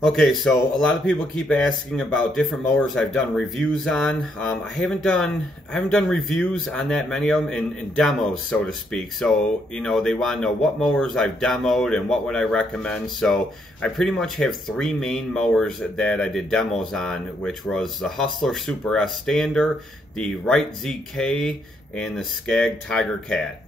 Okay, so a lot of people keep asking about different mowers I've done reviews on. Um, I haven't done I haven't done reviews on that many of them in, in demos, so to speak. So you know they want to know what mowers I've demoed and what would I recommend. So I pretty much have three main mowers that I did demos on, which was the Hustler Super S Stander, the Wright ZK, and the Scag Tiger Cat.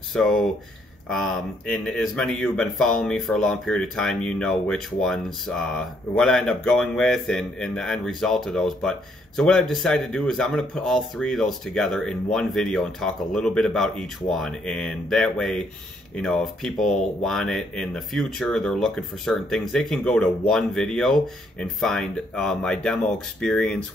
So um, and as many of you have been following me for a long period of time, you know which ones, uh, what I end up going with and, and the end result of those. But so what I've decided to do is I'm going to put all three of those together in one video and talk a little bit about each one. And that way, you know, if people want it in the future, they're looking for certain things, they can go to one video and find uh, my demo experience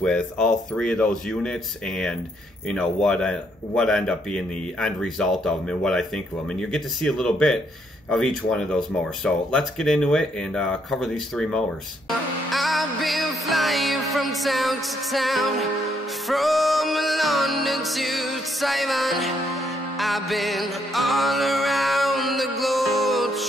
with all three of those units and, you know, what I, what end up being the end result of them and what I think of them. And you get to see a little bit of each one of those mowers. So let's get into it and uh, cover these three mowers. I've been flying from town to town, from London to Taiwan. I've been all around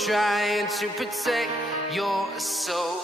trying to protect your soul.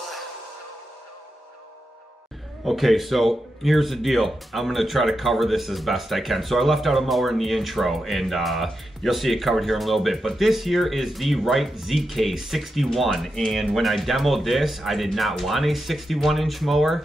Okay, so here's the deal. I'm gonna try to cover this as best I can. So I left out a mower in the intro and uh, you'll see it covered here in a little bit. But this here is the Wright ZK61. And when I demoed this, I did not want a 61 inch mower.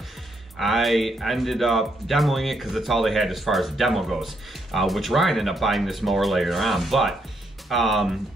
I ended up demoing it because that's all they had as far as the demo goes, uh, which Ryan ended up buying this mower later on. But um,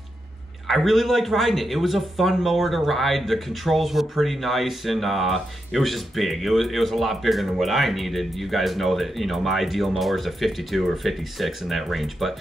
I really liked riding it. It was a fun mower to ride. The controls were pretty nice and uh, it was just big. It was, it was a lot bigger than what I needed. You guys know that, you know, my ideal mower is a 52 or 56 in that range. But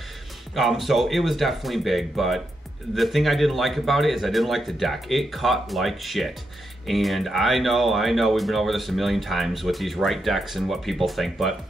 um, so it was definitely big, but the thing I didn't like about it is I didn't like the deck. It cut like shit. And I know, I know we've been over this a million times with these Wright decks and what people think, but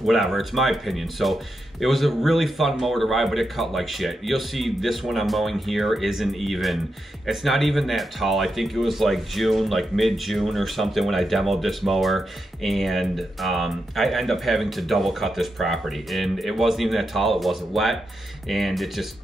whatever, it's my opinion. So it was a really fun mower to ride, but it cut like shit. You'll see this one I'm mowing here isn't even, it's not even that tall. I think it was like June, like mid-June or something when I demoed this mower. And um, I end up having to double cut this property. And it wasn't even that tall, it wasn't wet. And it just,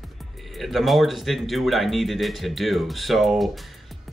the mower just didn't do what I needed it to do. So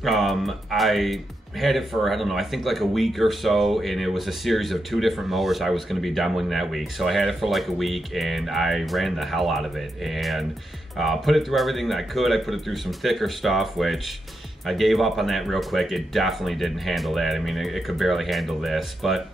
um, I had it for, I don't know, I think like a week or so, and it was a series of two different mowers I was gonna be demoing that week. So I had it for like a week and I ran the hell out of it and uh, put it through everything that I could. I put it through some thicker stuff, which I gave up on that real quick. It definitely didn't handle that. I mean, it, it could barely handle this, but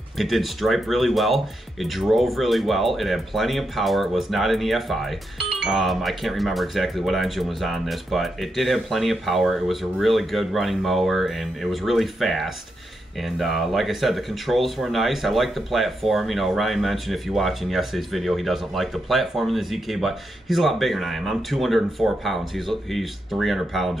it did stripe really well. It drove really well. It had plenty of power. It was not an EFI. Um, I can't remember exactly what engine was on this, but it did have plenty of power. It was a really good running mower and it was really fast. And uh, like I said, the controls were nice. I like the platform. You know, Ryan mentioned if you watch in yesterday's video, he doesn't like the platform in the ZK, but he's a lot bigger than I am. I'm 204 pounds. He's he's 300 pounds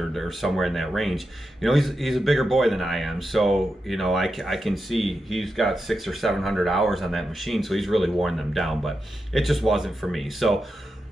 or, or somewhere in that range. You know, he's he's a bigger boy than I am. So you know, I, I can see he's got six or 700 hours on that machine, so he's really worn them down. But it just wasn't for me. So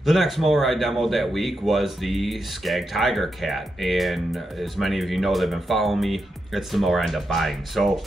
the next mower I demoed that week was the Scag Tiger Cat, and as many of you know that have been following me, it's the mower I end up buying. So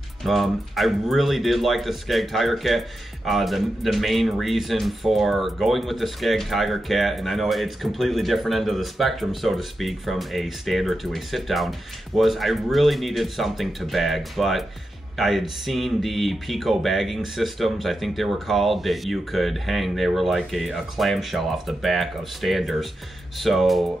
um, I really did like the Scag Tiger Cat. Uh, the, the main reason for going with the Scag Tiger Cat, and I know it's completely different end of the spectrum, so to speak, from a stander to a sit down, was I really needed something to bag, but I had seen the Pico bagging systems, I think they were called, that you could hang. They were like a, a clamshell off the back of standers. So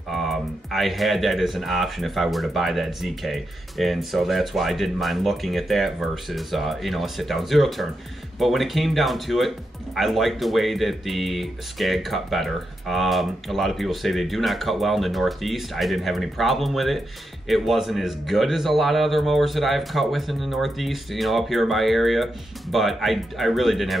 um, I had that as an option if I were to buy that ZK. And so that's why I didn't mind looking at that versus, uh, you know, a sit down zero turn. But when it came down to it, I like the way that the Scag cut better. Um, a lot of people say they do not cut well in the Northeast. I didn't have any problem with it. It wasn't as good as a lot of other mowers that I've cut with in the Northeast, you know, up here in my area. But I, I really didn't have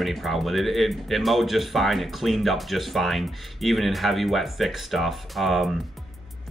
any problem with it. It, it mowed just fine. It cleaned up just fine, even in heavy, wet, thick stuff. Um,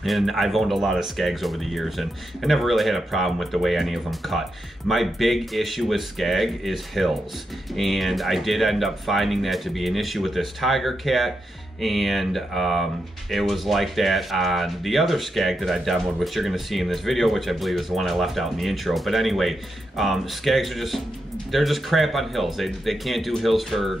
and I've owned a lot of Scags over the years and I never really had a problem with the way any of them cut. My big issue with Scag is hills. And I did end up finding that to be an issue with this Tiger Cat. and um, it was like that on the other Scag that I demoed, which you're gonna see in this video, which I believe is the one I left out in the intro. But anyway, um, Scags are just, they're just crap on hills. They, they can't do hills for,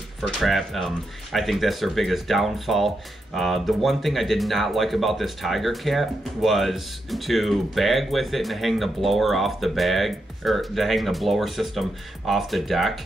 for crap. Um, I think that's their biggest downfall. Uh, the one thing I did not like about this Tiger Cat was to bag with it and hang the blower off the bag, or to hang the blower system off the deck.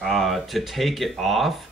Uh, to take it off,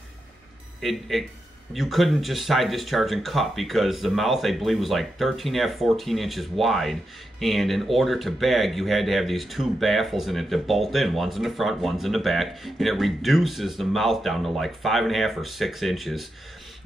it, it you couldn't just side discharge and cut because the mouth I believe was like 13 half 14 inches wide. And in order to bag you had to have these two baffles in it to bolt in one's in the front one's in the back. And it reduces the mouth down to like five and a half or six inches.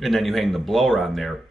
And then you hang the blower on there.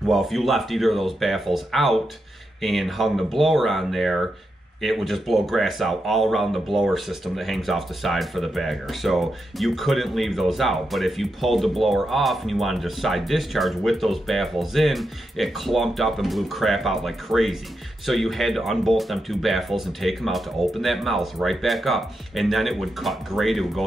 Well if you left either of those baffles out and hung the blower on there it would just blow grass out all around the blower system that hangs off the side for the bagger. So you couldn't leave those out. But if you pulled the blower off and you wanted to side discharge with those baffles in, it clumped up and blew crap out like crazy. So you had to unbolt them two baffles and take them out to open that mouth right back up. And then it would cut great. It would go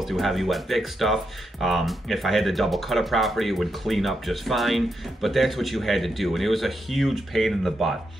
through heavy, wet, thick stuff. Um, if I had the double cut a property, it would clean up just fine. But that's what you had to do. And it was a huge pain in the butt.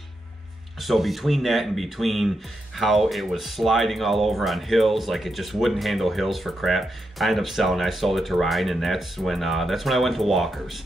So between that and between how it was sliding all over on hills, like it just wouldn't handle hills for crap, I ended up selling. I sold it to Ryan, and that's when uh, that's when I went to Walkers.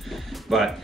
But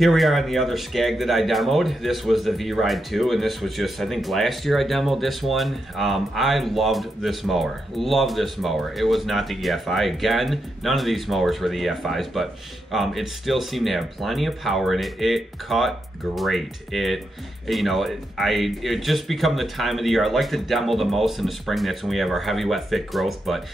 here we are on the other Scag that I demoed. This was the V-Ride 2, and this was just, I think last year I demoed this one. Um, I loved this mower. Love this mower. It was not the EFI. Again, none of these mowers were the EFIs, but um, it still seemed to have plenty of power in it. It cut great. It, you know, it, I it just become the time of the year. I like to demo the most in the spring. That's when we have our heavy, wet, thick growth. But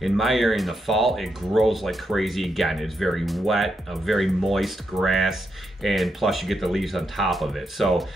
in my area in the fall, it grows like crazy. Again, it's very wet, a very moist grass, and and plus you get the leaves on top of it. So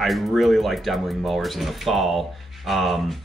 I really like demoing mowers in the fall. Um,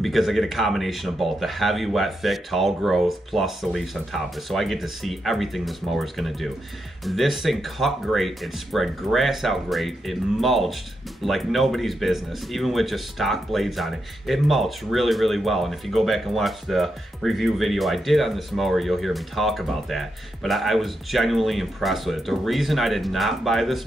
because I get a combination of both the heavy, wet, thick, tall growth plus the leaves on top of it. So I get to see everything this mower is gonna do. This thing cut great, it spread grass out great, it mulched like nobody's business, even with just stock blades on it. It mulched really, really well. And if you go back and watch the review video I did on this mower, you'll hear me talk about that. But I, I was genuinely impressed with it. The reason I did not buy this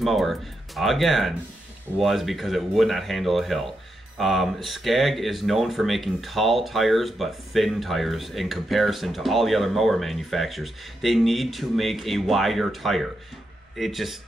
mower, again, was because it would not handle a hill. Um, Scag is known for making tall tires but thin tires in comparison to all the other mower manufacturers. They need to make a wider tire. It just,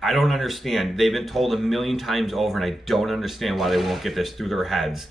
I don't understand. They've been told a million times over and I don't understand why they won't get this through their heads.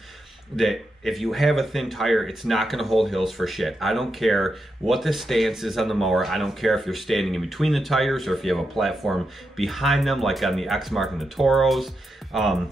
That if you have a thin tire, it's not going to hold hills for shit. I don't care what the stance is on the mower. I don't care if you're standing in between the tires or if you have a platform behind them like on the Exmark and the Toros. Um,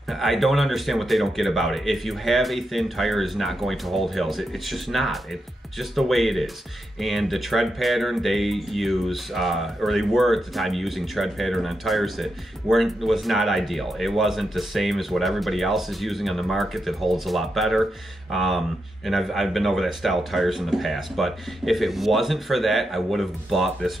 I don't understand what they don't get about it. If you have a thin tire, is not going to hold hills. It, it's just not. It's just the way it is. And the tread pattern they use, uh, or they were at the time using tread pattern on tires that weren't was not ideal. It wasn't the same as what everybody else is using on the market that holds a lot better. Um, and I've, I've been over that style tires in the past. But if it wasn't for that, I would have bought this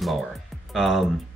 mower. Um,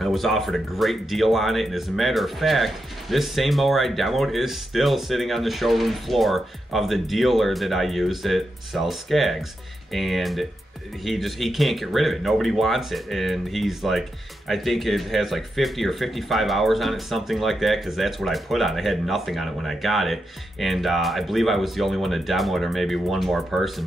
I was offered a great deal on it, and as a matter of fact, this same mower I demoed is still sitting on the showroom floor of the dealer that I use that sells Scags. And he just he can't get rid of it. Nobody wants it. And he's like i think it has like 50 or 55 hours on it something like that because that's what i put on. I had nothing on it when i got it. And uh, i believe i was the only one to demo it or maybe one more person.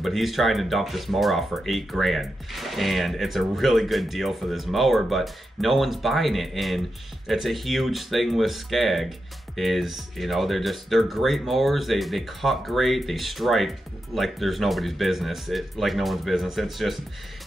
But he's trying to dump this mower off for eight grand. And it's a really good deal for this mower but no one's buying it. And it's a huge thing with scag is you know they're just they're great mowers. They they cut great. They strike like there's nobody's business. It like no one's business. It's just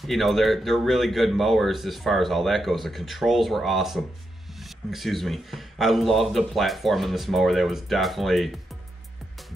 you know they're they're really good mowers as far as all that goes. The controls were awesome. Excuse me. I love the platform in this mower. That was definitely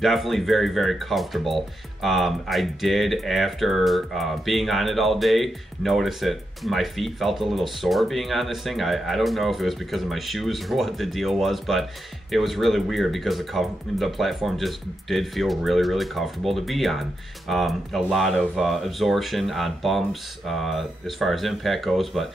definitely very, very comfortable. Um, I did, after uh, being on it all day, notice that my feet felt a little sore being on this thing. I, I don't know if it was because of my shoes or what the deal was, but it was really weird because the, the platform just did feel really, really comfortable to be on. Um, a lot of uh, absorption on bumps uh, as far as impact goes, but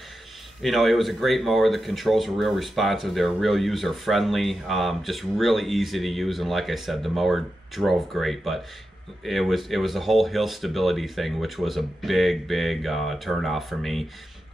you know, it was a great mower. The controls were real responsive. They were real user friendly, um, just really easy to use. And like I said, the mower drove great, but it was it was the whole hill stability thing, which was a big, big uh, turn off for me.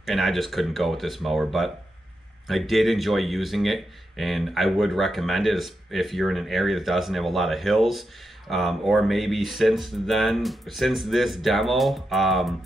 And I just couldn't go with this mower. But I did enjoy using it and I would recommend it if you're in an area that doesn't have a lot of hills. Um, or maybe since then, since this demo, um,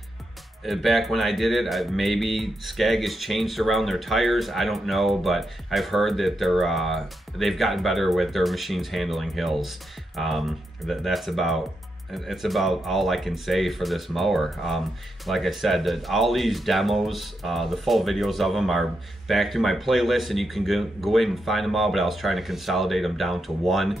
back when I did it, I, maybe Scag has changed around their tires. I don't know, but I've heard that they're uh, they've gotten better with their machines handling hills. Um, that, that's about it's about all I can say for this mower. Um, like I said, that all these demos, uh, the full videos of them are back through my playlist and you can go, go in and find them all, but I was trying to consolidate them down to one.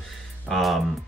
Um,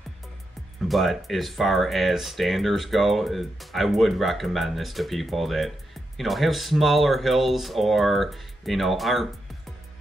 but as far as standers go, I would recommend this to people that, you know, have smaller hills or, you know, aren't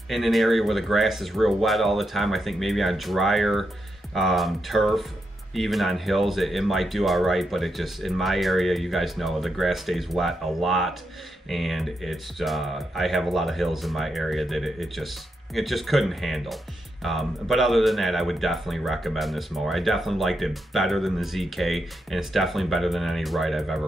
in an area where the grass is real wet all the time. I think maybe on drier um, turf, even on hills, it, it, might do all right, but it just, in my area, you guys know, the grass stays wet a lot and it's, uh, I have a lot of hills in my area that it, it just, it just couldn't handle. Um, but other than that, I would definitely recommend this mower. I definitely liked it better than the ZK, and it's definitely better than any Wright I've ever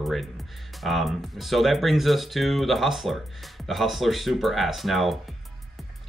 ridden. Um, so that brings us to the Hustler, the Hustler Super S. Now,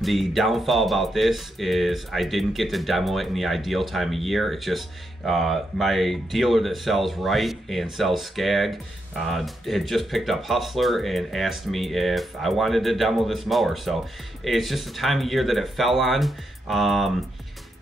the downfall about this is I didn't get to demo it in the ideal time of year. It's just uh, my dealer that sells Wright and sells Scag uh, had just picked up Hustler and asked me if I wanted to demo this mower. So it's just the time of year that it fell on. Um,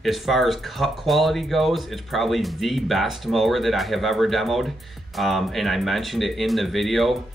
as far as cut quality goes, it's probably the best mower that I have ever demoed. Um, and I mentioned it in the video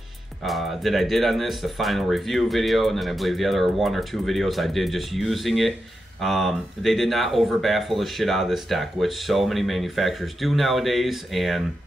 uh, that I did on this, the final review video, and then I believe the other one or two videos I did just using it. Um, they did not over baffle the shit out of this deck, which so many manufacturers do nowadays, and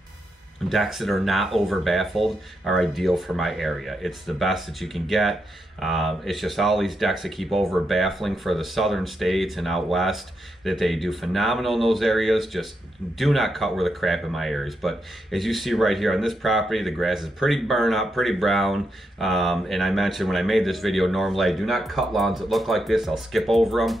decks that are not over baffled are ideal for my area. It's the best that you can get. Um, it's just all these decks that keep over baffling for the southern states and out west that they do phenomenal in those areas. Just do not cut where the crap in my areas. But as you see right here on this property, the grass is pretty burnt up, pretty brown. Um, and I mentioned when I made this video, normally I do not cut lawns that look like this. I'll skip over them.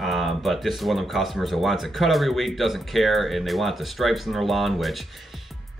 Um, but this is one of them customers that wants it cut every week, doesn't care, and they want the stripes in their lawn, which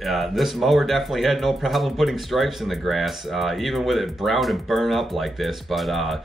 uh, this mower definitely had no problem putting stripes in the grass, uh, even with it brown and burn up like this. But uh,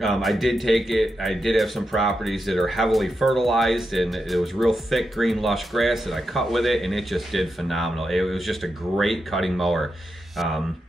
um, I did take it, I did have some properties that are heavily fertilized and it was real thick green lush grass that I cut with it and it just did phenomenal. It was just a great cutting mower. Um,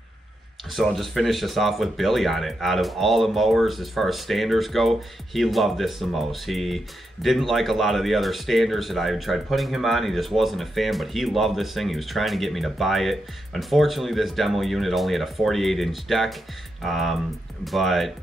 so I'll just finish this off with Billy on it. Out of all the mowers, as far as standers go, he loved this the most. He didn't like a lot of the other standers that I tried putting him on. He just wasn't a fan, but he loved this thing. He was trying to get me to buy it. Unfortunately, this demo unit only had a 48 inch deck, um, but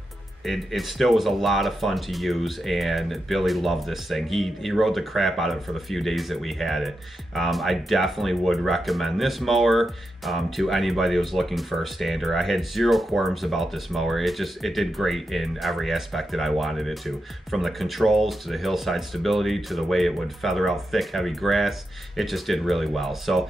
it, it still was a lot of fun to use and Billy loved this thing. He, he rode the crap out of it for the few days that we had it. Um, I definitely would recommend this mower um, to anybody who's looking for a stander. I had zero qualms about this mower. It just, it did great in every aspect that I wanted it to. From the controls to the hillside stability to the way it would feather out thick, heavy grass. It just did really well. So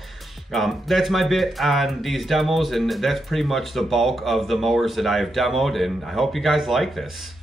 um, that's my bit on these demos and that's pretty much the bulk of the mowers that I have demoed and I hope you guys like this.